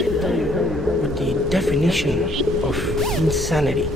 what the definition of insanity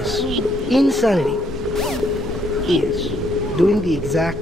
is. Insanity is doing the exact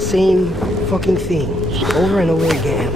same fucking thing over and over again,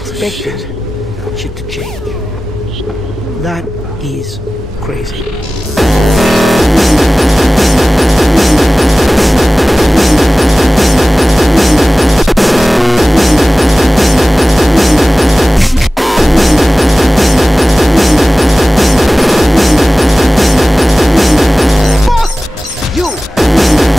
expecting shit to change. That is crazy.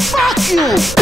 Fuck you!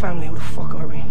Family, who the fuck are we?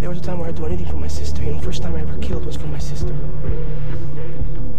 There was a time where I'd do anything for my sister. You know, first time I ever killed was for my sister.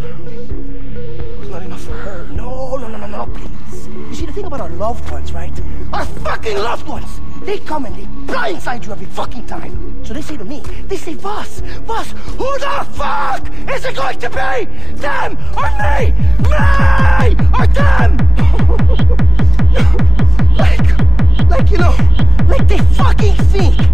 It was not enough for her. No, no, no, no, no, please. You see, the thing about our loved ones, right? Our fucking loved ones! They come and they blindside you every fucking time. So they say to me, they say, Voss, Voss, who the fuck is it going to be? Them or me? Me or them?